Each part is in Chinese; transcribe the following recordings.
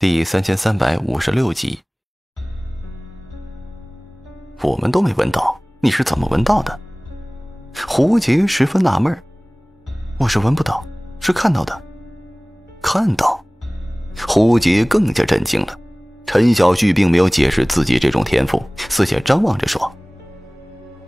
第三千三百五十六集。我们都没闻到，你是怎么闻到的？胡杰十分纳闷我是闻不到，是看到的。看到？胡杰更加震惊了。陈小旭并没有解释自己这种天赋，四下张望着说：“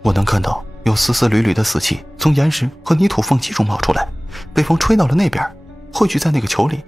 我能看到有丝丝缕缕的死气从岩石和泥土缝隙中冒出来，被风吹到了那边，汇聚在那个球里。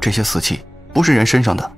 这些死气不是人身上的，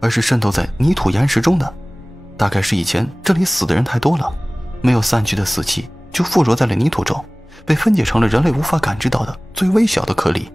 而是渗透在泥土岩石中的。大概是以前这里死的人太多了，没有散去的死气就附着在了泥土中，被分解成了人类无法感知到的最微小的颗粒。”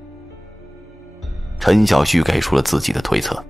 陈小旭给出了自己的推测。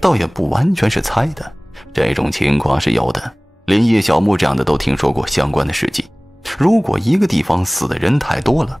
倒也不完全是猜的，这种情况是有的。连叶小木这样的都听说过相关的事迹。如果一个地方死的人太多了，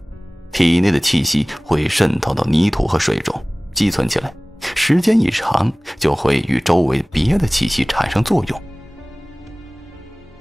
体内的气息会渗透到泥土和水中，积存起来，时间一长就会与周围别的气息产生作用。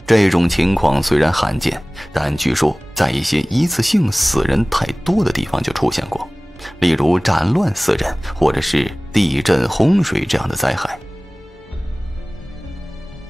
这种情况虽然罕见，但据说在一些一次性死人太多的地方就出现过。例如战乱死人，或者是地震、洪水这样的灾害。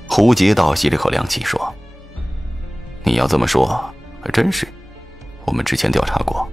胡杰倒吸了口凉气，说：“你要这么说，还真是。我们之前调查过，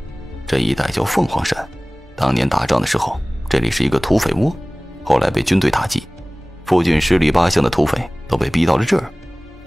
这一带叫凤凰山。当年打仗的时候，这里是一个土匪窝，后来被军队打击，附近十里八乡的土匪都被逼到了这儿，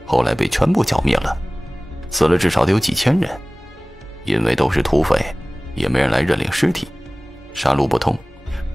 后来被全部剿灭了，死了至少得有几千人。因为都是土匪，也没人来认领尸体。”山路不通，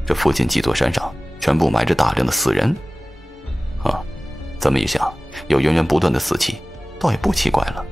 这附近几座山上全部埋着大量的死人。啊，这么一想，有源源不断的死气，倒也不奇怪了。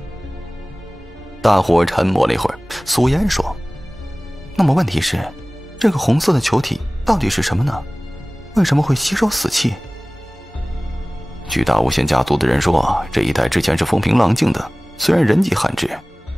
大伙沉默了一会儿，苏烟说：“那么问题是，这个红色的球体到底是什么呢？为什么会吸收死气？”据大无限家族的人说，这一带之前是风平浪静的，虽然人迹罕至，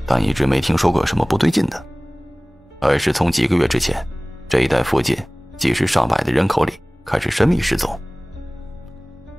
但一直没听说过什么不对劲的。而是从几个月之前。这一带附近几十上百的人口里开始神秘失踪。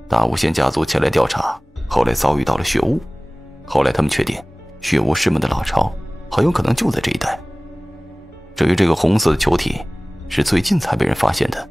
大无仙家族前来调查，后来遭遇到了血雾。后来他们确定，血巫师们的老巢很有可能就在这一带。至于这个红色的球体，是最近才被人发现的，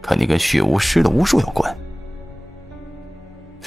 肯定跟血巫师的巫术有关。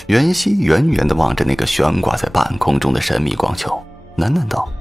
袁熙远远地望着那个悬挂在半空中的神秘光球，喃喃道：“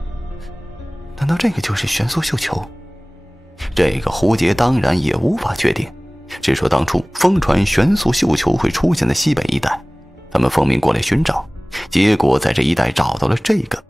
难道这个就是玄素绣球？”这个胡杰当然也无法确定，只说当初疯传玄素绣球会出现在西北一带，他们奉命过来寻找，结果在这一带找到了这个，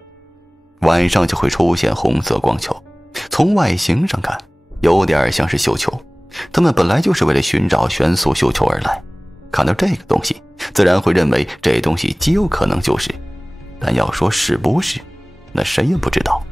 晚上就会出现红色光球，从外形上看，有点像是绣球。他们本来就是为了寻找玄素绣球而来，看到这个东西，自然会认为这东西极有可能就是，但要说是不是，那谁也不知道。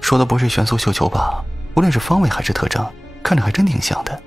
说的不是玄素绣球吧？无论是方位还是特征，看着还真挺像的，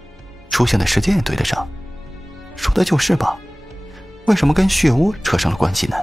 出现的时间也对得上。说的就是吧？为什么跟血巫扯上了关系呢？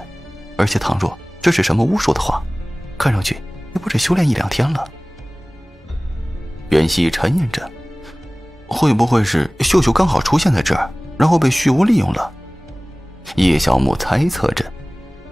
而且倘若这是什么巫术的话，看上去也不止修炼一两天了。袁熙沉吟着，会不会是秀秀刚好出现在这儿，然后被血巫利用了？叶小木猜测着，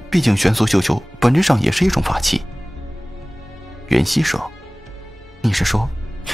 毕竟玄素绣球本质上也是一种法器。袁熙说：“你是说，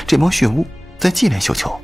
这帮血巫在祭炼绣球？”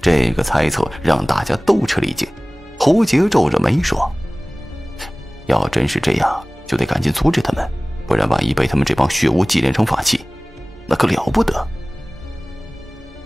这个猜测让大家都吃了一惊。胡杰皱着眉说：“要真是这样，就得赶紧阻止他们，不然万一被他们这帮血巫祭炼成法器，那可了不得。”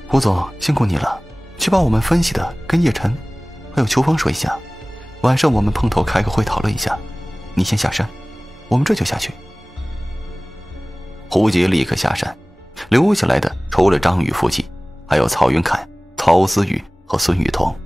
胡总辛苦你了，去把我们分析的跟叶晨，还有秋风说一下，晚上我们碰头开个会讨论一下。你先下山，我们这就下去。胡杰立刻下山，留下来的除了张宇夫妻，还有曹云凯、曹思雨和孙雨桐。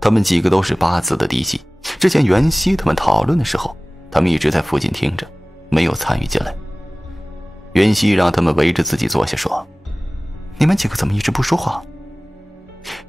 他们几个都是八字的嫡系。之前袁熙他们讨论的时候，他们一直在附近听着，没有参与进来。袁熙让他们围着自己坐下，说：“你们几个怎么一直不说话？”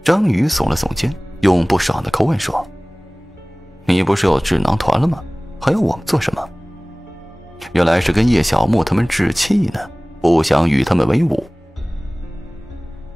张宇耸了耸肩，用不爽的口吻说：“你不是有智囊团了吗？还要我们做什么？”原来是跟叶小木他们置气呢，不想与他们为伍。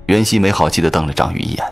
袁熙没好气的瞪了张宇一眼。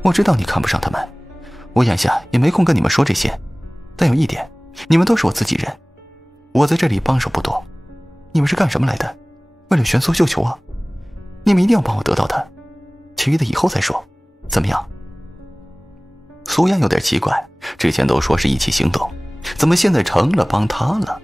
我知道你看不上他们，我眼下也没空跟你们说这些。但有一点，你们都是我自己人，我在这里帮手不多。你们是干什么来的？为了玄素绣球啊？你们一定要帮我得到他。其余的以后再说，怎么样？苏燕有点奇怪，之前都说是一起行动，怎么现在成了帮他了？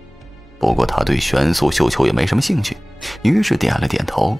不过他对玄素绣球也没什么兴趣，于是点了点头。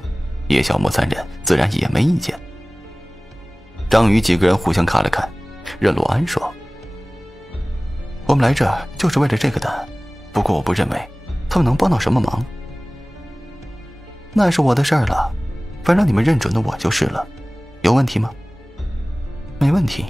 叶小木三人自然也没意见。张宇几个人互相看了看，任洛安说：“我们来这就是为了这个的，不过我不认为他们能帮到什么忙。那是我的事儿了，反正你们认准的我就是了，有问题吗？没问题。”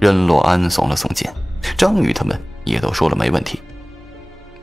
任洛安耸了耸肩，张宇他们也都说了没问题。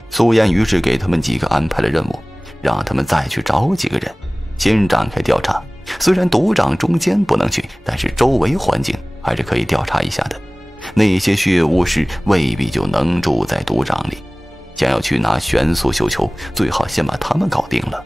苏燕于是给他们几个安排了任务，让他们再去找几个人，先展开调查。虽然赌场中间不能去，但是周围环境还是可以调查一下的。那些血巫师未必就能住在赌场里，想要去拿玄素绣球，最好先把他们搞定了。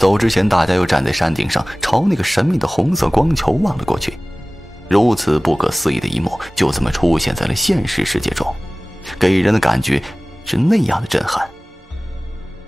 走之前，大家又站在山顶上，朝那个神秘的红色光球望了过去。如此不可思议的一幕，就这么出现在了现实世界中，给人的感觉是那样的震撼。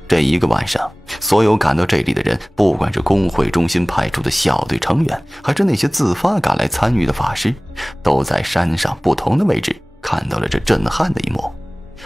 这一个晚上，所有赶到这里的人，不管是工会中心派出的小队成员，还是那些自发赶来参与的法师，都在山上不同的位置看到了这震撼的一幕。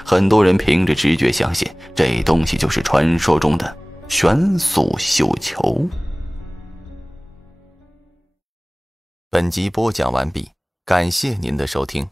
很多人凭着直觉相信，这东西就是传说中的悬素绣球。本集播讲完毕，感谢您的收听。